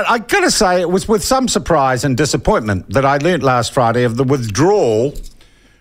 right, I got to say, it was with some surprise and disappointment that I learnt last Friday of the withdrawal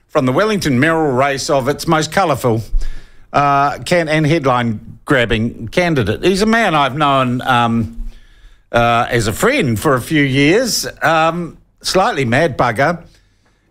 from the Wellington Mayoral race of its most colourful uh, can and headline grabbing candidate. He's a man I've known um, uh, as a friend for a few years, um, slightly mad bugger,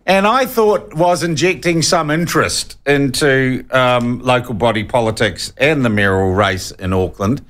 and I thought was injecting some interest into um, local body politics and the mayoral race in Auckland.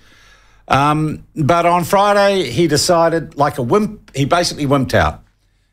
Um, but on Friday, he decided, like a wimp, he basically wimped out.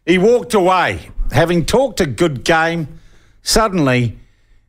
He walked away, having talked a good game. Suddenly,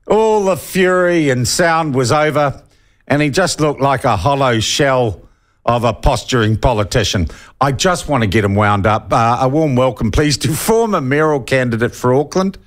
all the fury and sound was over, and he just looked like a hollow shell of a posturing politician. I just want to get him wound up. Uh, a warm welcome, please, to former mayoral candidate for Auckland,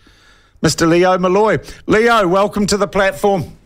Mr. Leo Molloy. Leo, welcome to the platform.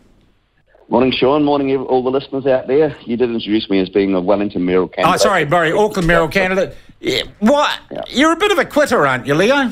Morning, Sean. Morning, all the listeners out there. You did introduce me as being a Wellington mayoral candidate. Oh, sorry, Barry, Auckland mayoral candidate. Yeah, what? Yeah. You're a bit of a quitter, aren't you, Leo?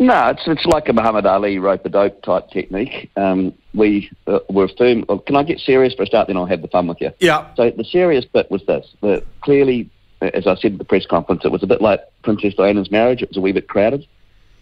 No, it's it's like a Muhammad Ali rope a dope type technique. Um, we uh, were firm. Well, can I get serious for a start? Then I'll have the fun with you. Yeah. So the serious bit was this: that clearly, as I said at the press conference, it was a bit like Princess Diana's marriage. It was a wee bit crowded,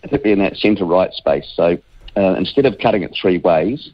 particularly in that centre right space. So uh, instead of cutting it three ways,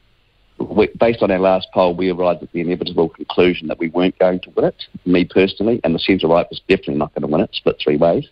we, based on our last poll, we arrived at the inevitable conclusion that we weren't going to win it. Me personally, and the centre right was definitely not going to win it. Split three ways.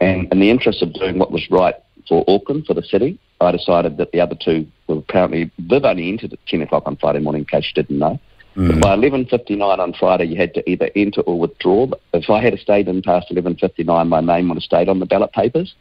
And in the interest of doing what was right for Auckland, for the city, I decided that the other two were apparently, Viv only entered at 10 o'clock on Friday morning, in case you didn't know. Mm. By 11.59 on Friday, you had to either enter or withdraw. If I had stayed in past 11.59, my name would have stayed on the ballot papers.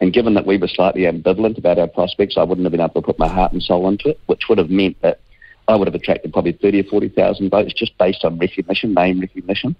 And given that we were slightly ambivalent about our prospects, I wouldn't have been able to put my heart and soul into it, which would have meant that I would have attracted probably 30 or 40,000 votes just based on recognition, name recognition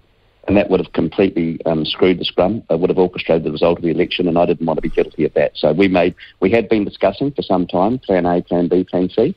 and that would have completely um, screwed the scrum. It would have orchestrated the result of the election, and I didn't want to be guilty of that. So we made, we had been discussing for some time Plan A, Plan B, Plan C,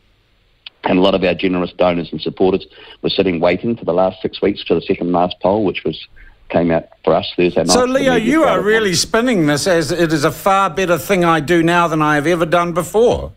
and a lot of our generous donors and supporters were sitting waiting for the last six weeks for the second last poll, which was came out for us Thursday night. So, Leo, you are really spinning this as it is a far better thing I do now than I have ever done before.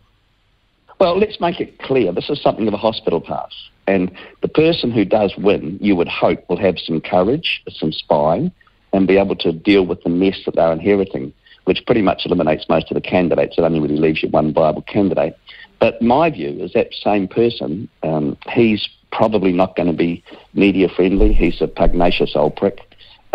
Well, let's make it clear. This is something of a hospital pass. And the person who does win, you would hope, will have some courage, some spine, and be able to deal with the mess that they're inheriting, which pretty much eliminates most of the candidates. It only really leaves you one viable candidate. But my view is that same person, um, he's probably not going to be media friendly. He's a pugnacious old prick.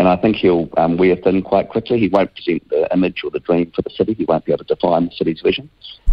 And I think he'll um, wear thin quite quickly. He won't present the image or the dream for the city. He won't be able to define the city's vision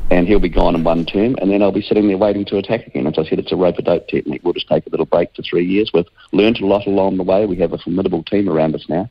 and he'll be gone in one term, and then I'll be sitting there waiting to attack again. As I said, it's a rope a dope technique. We'll just take a little break for three years. We've learned a lot along the way. We have a formidable team around us now.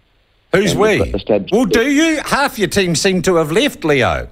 Who's we? Well, do you? Half your team seem to have left, Leo.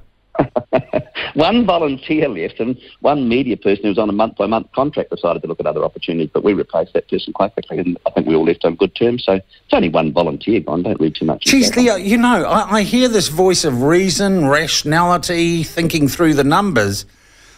One volunteer left, and one media person who was on a month by month contract decided to look at other opportunities, but we replaced that person quite quickly, and I think we all left on good terms. So it's only one volunteer gone. Don't read too much. Geez, Leo, you know, I, I hear this voice of reason, rationality, thinking through the numbers.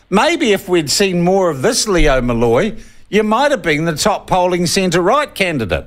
Maybe if we'd seen more of this Leo Molloy, you might have been the top polling centre right candidate.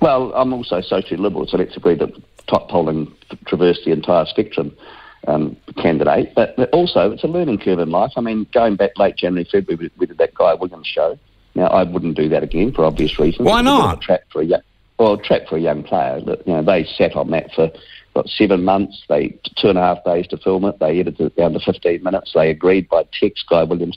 Well, I'm also socially liberal, so let's agree that top polling traversed the entire spectrum um, candidate. But, but, also, it's a learning curve in life. I mean, going back late January, February, we, we did that Guy Williams show. Now, I wouldn't do that again for obvious reasons. Why not? trap for a young, well, trap for a young player. You know, they sat on that for what, seven months. They two and a half days to film it. They edited it down to 15 minutes. They agreed by text, Guy Williams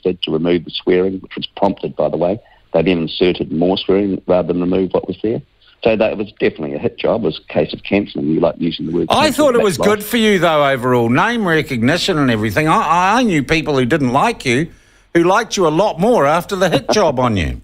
did, to remove the swearing, which was prompted, by the way. They then inserted more swearing rather than remove what was there. So that was definitely a hit job. It was a case of cancelling. You like using the word. I thought it was good for you though overall, name recognition and everything. I, I knew people who didn't like you, who liked you a lot more after the hit job on you.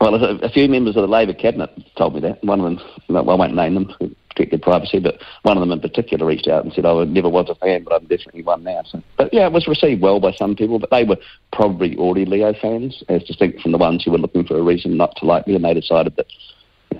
Well, a, few members of the Labor cabinet told me that. One of them, well, I won't name them protect their privacy, but one of them in particular reached out and said, oh, "I never was a fan, but I'm definitely one now." So, but yeah, it was received well by some people, but they were probably already Leo fans, as distinct from the ones who were looking for a reason not to like me, and they decided that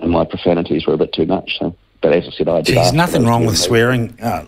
and my profanities were a bit too much. So, but as I said, I did. There's nothing wrong with swearing, uh,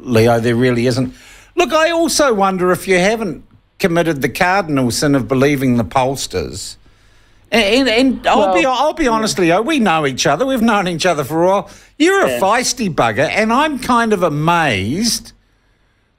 Leo. There really isn't. Look, I also wonder if you haven't committed the cardinal sin of believing the pollsters. And, and, and I'll be I'll be honest, Leo. We know each other. We've known each other for a while. You're yeah. a feisty bugger, and I'm kind of amazed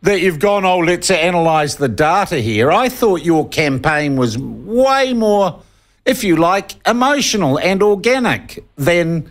that you've gone. Oh, let's analyse the data here. I thought your campaign was way more if you like, emotional and organic than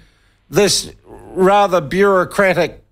this rather bureaucratic,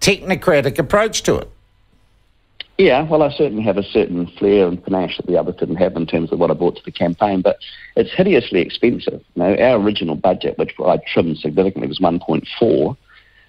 technocratic approach to it. Yeah, well, I certainly have a certain flair and panache that the others didn't have in terms of what I brought to the campaign, but it's hideously expensive. You know, our original budget, which I trimmed significantly, was 1.4,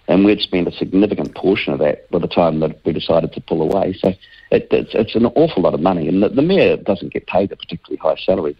and we'd spent a significant portion of that by the time that we decided to pull away. So it, it's, it's an awful lot of money, and the, the mayor doesn't get paid a particularly high salary.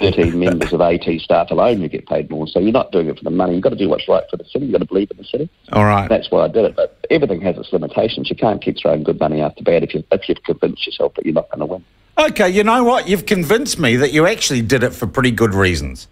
There's 13 members of AT staff alone who get paid more, so you're not doing it for the money. You've got to do what's right for the city. You've got to believe in the city. All right. That's why I did it. But everything has its limitations. You can't keep throwing good money after bad if, you, if you've convinced yourself that you're not going to win. Okay, you know what? You've convinced me that you actually did it for pretty good reasons,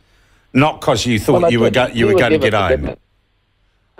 not because you thought Well, you were go- you were going to get home.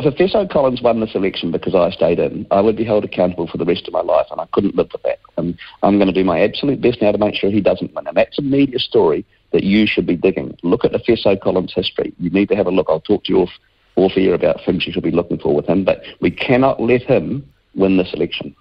If Fesso Collins won this election because I stayed in, I would be held accountable for the rest of my life, and I couldn't live with that. And I'm going to do my absolute best now to make sure he doesn't win. And that's a media story that you should be digging. Look at the Fesso Collins history. You need to have a look. I'll talk to you off, off air about things you should be looking for with him, but we cannot let him win this election.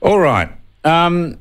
All right. Um,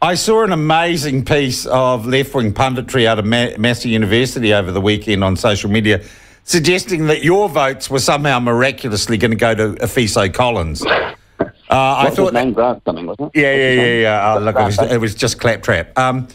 I saw an amazing piece of left wing punditry out of Ma- Massey University over the weekend on social media suggesting that your votes were somehow miraculously going to go to Efeso Collins. Uh, I thought that. name Grant something, wasn't it? Yeah, yeah, yeah, yeah. Oh, look, it was, it was just claptrap. Um,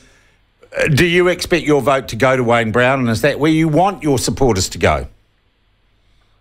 do you expect your vote to go to Wayne Brown, and is that where you want your supporters to go?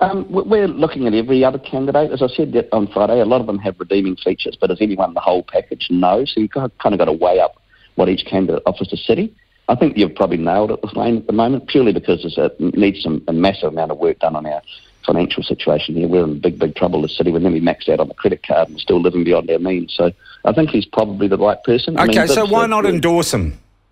Um, we- we're looking at every other candidate. As I said on Friday, a lot of them have redeeming features, but is anyone the whole package? No. So you've kind of got to weigh up what each candidate offers the city. I think you've probably nailed it with Wayne at the moment, purely because it needs some, a massive amount of work done on our financial situation here. We're in big, big trouble as a city. We're nearly maxed out on the credit card and still living beyond our means. So I think he's probably the right person. I Okay, mean, so why not endorse him?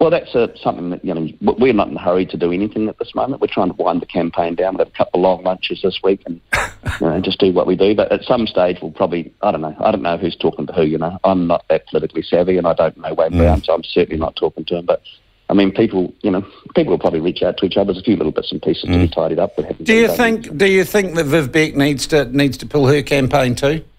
Well, that's uh, something that, you know, we're not in a hurry to do anything at this moment. We're trying to wind the campaign down. We've had a couple of long lunches this week and you know, just do what we do. But at some stage, we'll probably, I don't know, I don't know who's talking to who, you know. I'm not that politically savvy and I don't know Wayne Brown, so I'm certainly not talking to him. But, I mean, people, you know, people will probably reach out to each other. There's a few little bits and pieces to be tidied up. Do you think? Do you think that Viv Beck needs to needs to pull her campaign too?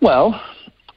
Well,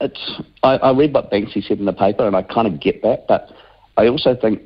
it's I, I read what Banksy said in the paper, and I kind of get that, but I also think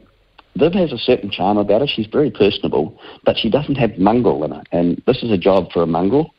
Viv has a certain charm about her. She's very personable, but she doesn't have mongrel in her, and this is a job for a mongrel.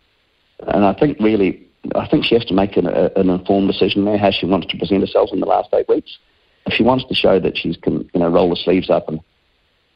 And I think really, I think she has to make an, a, an informed decision there how she wants to present herself in the last eight weeks. If she wants to show that she's can you know roll the sleeves up and,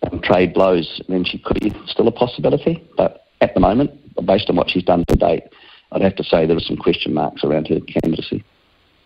and trade blows, then she could be still a possibility. But at the moment, based on what she's done to date, I'd have to say there are some question marks around her candidacy.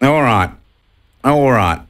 All right, all right.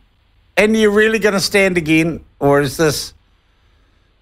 And you're really going to stand again, or is this,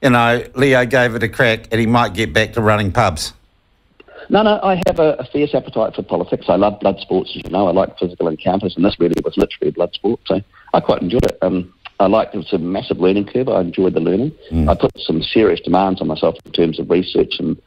you know, Leo gave it a crack and he might get back to running pubs? No, no, I have a, a fierce appetite for politics. I love blood sports, as you know. I like physical encounters, and this really was literally a blood sport. So I quite enjoyed it. Um, I liked it. was a massive learning curve. I enjoyed the learning. I put some serious demands on myself in terms of research and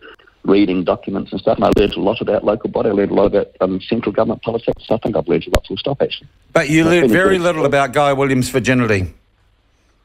reading documents and stuff. And I learned a lot about local body. I learned a lot about um, central government politics. I think I've learned a lot full stop, actually. But you learned very little about Guy Williams' virginity.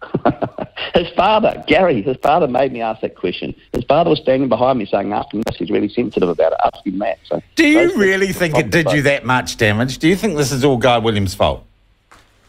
His father, Gary, his father made me ask that question. His father was standing behind me saying, ask him this. He's really sensitive about it. Ask him that. So Do you really think it did you that much damage? Do you think this is all Guy Williams' fault?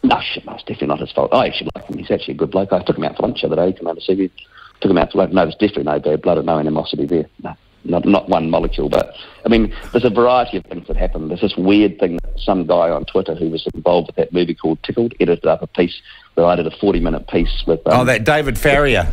No, shit, no, it's definitely not his fault. I actually like him. He's actually a good bloke. I took him out for lunch the other day. He came out to see me. Took him out for lunch. No, there's definitely no bad blood and no animosity there. No, not, not one molecule. But, I mean, there's a variety of things that happen. There's this weird thing that some guy on Twitter who was involved with that movie called Tickled edited up a piece where I did a 40-minute piece with... Um, Oh, that David Farrier.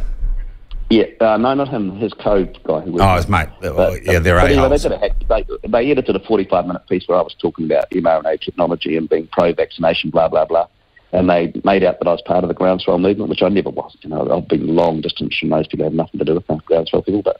Yeah, uh, no, not him. His code guy. Who was Oh, his mate. Oh, yeah, they're but anyway, they, did a, hack- they, they edited a 45 minute piece where I was talking about mRNA technology and being pro vaccination, blah, blah, blah. And they made out that I was part of the groundswell movement, which I never was. You know, I've been long distance from those people, have nothing to do with the groundswell people. But,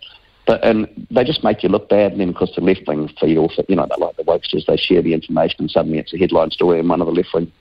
but and they just make you look bad. And then, of course, the left wing feed off it. You know, they like the wokesters, they share the information, and suddenly it's a headline story in one of the left wing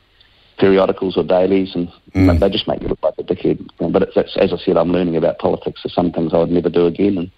periodicals or dailies, and they just make you look like a dickhead. But it's, it's, as I said, I'm learning about politics. There's some things I would never do again, and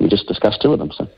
we just discussed two of them. So.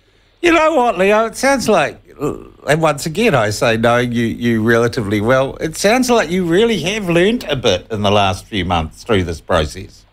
You know what, Leo? It sounds like, and once again, I say knowing you, you relatively well, it sounds like you really have learnt a bit in the last few months through this process.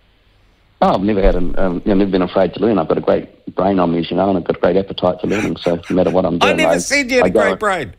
Oh, I've never had an, um, you know, never been afraid to learn. I've got a great brain on me, as you know, and I've got a great appetite for learning. So no matter what I'm doing, I never said you had I a great brain.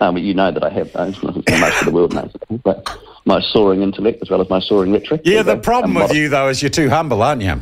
Um, you know that I have those. Most of the world knows that. But my soaring intellect as well as my soaring rhetoric. Yeah, the problem with you, though, is you're too humble, aren't you?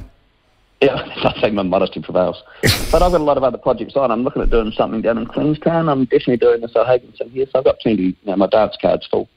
Yeah, I think my modesty prevails. but I've got a lot of other projects on. I'm looking at doing something down in Queenstown. I'm definitely doing this O'Haganson here. So I've got plenty, you know, my dance card's full.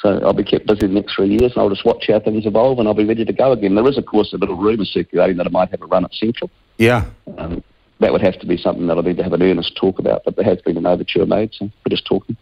So I'll be kept busy the next three years and I'll just watch how things evolve and I'll be ready to go again. There is, of course, a little rumour circulating that I might have a run at Central. Yeah. Um, that would have to be something that I'll need to have an earnest talk about, but there has been an overture made, so we're just talking.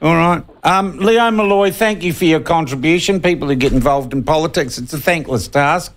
All right. Um, Leo Molloy, thank you for your contribution. People who get involved in politics, it's a thankless task.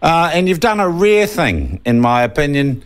Uh, and you've done a rare thing, in my opinion.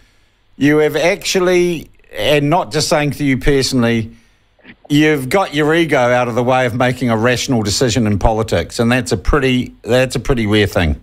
You have actually, and not just saying to you personally, you've got your ego out of the way of making a rational decision in politics, and that's a pretty that's a pretty rare thing.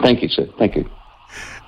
Thank you, sir. Thank you.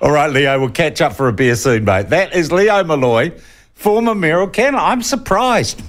All right, Leo, we'll catch up for a beer soon, mate. That is Leo Molloy, former mayor of Canada. I'm surprised.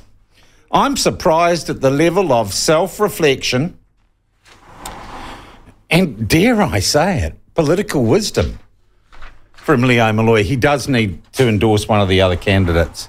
I'm surprised at the level of self reflection and, dare I say it, political wisdom from Leo Molloy. He does need to endorse one of the other candidates.